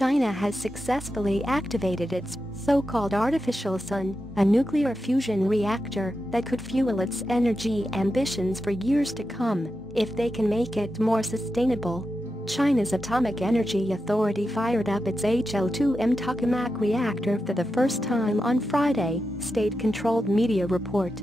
China has successfully activated its so-called artificial sun, a nuclear fusion reactor that could fuel its energy ambitions for years to come if they can make it more sustainable. China's Atomic Energy Authority fired up its HL-2M tokamak reactor for the first time on Friday, state-controlled media report.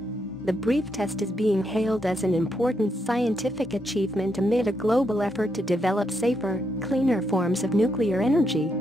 The brief test is being hailed as an important scientific achievement amid a global effort to develop safer, cleaner forms of nuclear energy.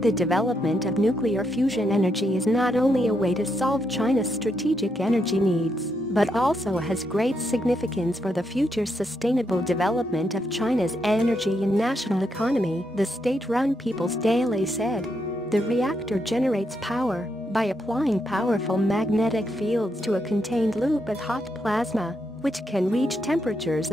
The development of nuclear fusion energy is not only a way to solve China's strategic energy needs, but also has great significance for the future sustainable development of China's energy and national economy, the state-run People's Daily said. The reactor generates power by applying powerful magnetic fields to a contained loop of hot plasma, which can reach temperatures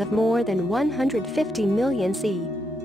of more than 150 million C.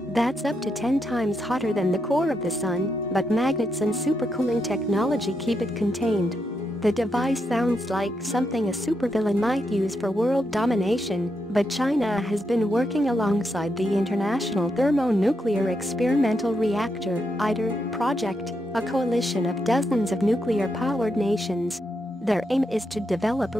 That's up to 10 times hotter than the core of the sun, but magnets and supercooling technology keep it contained. The device sounds like something a supervillain might use for world domination, but China has been working alongside the International Thermonuclear Experimental Reactor ITER, project, a coalition of dozens of nuclear-powered nations. Their aim is to develop a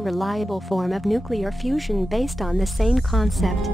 reliable form of nuclear fusion based on the same concept.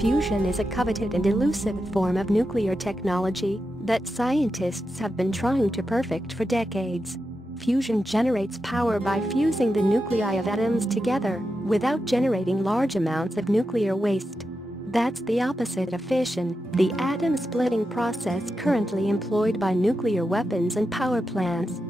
Fusion is a coveted and elusive form of nuclear technology that scientists have been trying to perfect for decades. Fusion generates power by fusing the nuclei of atoms together without generating large amounts of nuclear waste. That's the opposite of fission, the atom-splitting process currently employed by nuclear weapons and power plants.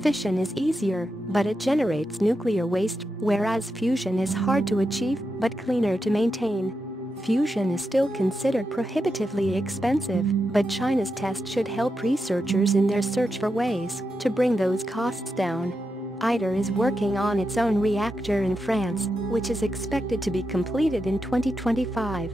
Fission is easier, but it generates nuclear waste, whereas fusion is hard to achieve but cleaner to maintain. Fusion is still considered prohibitively expensive, but China's test should help researchers in their search for ways to bring those costs down. ITER is working on its own reactor in France, which is expected to be completed in 2025.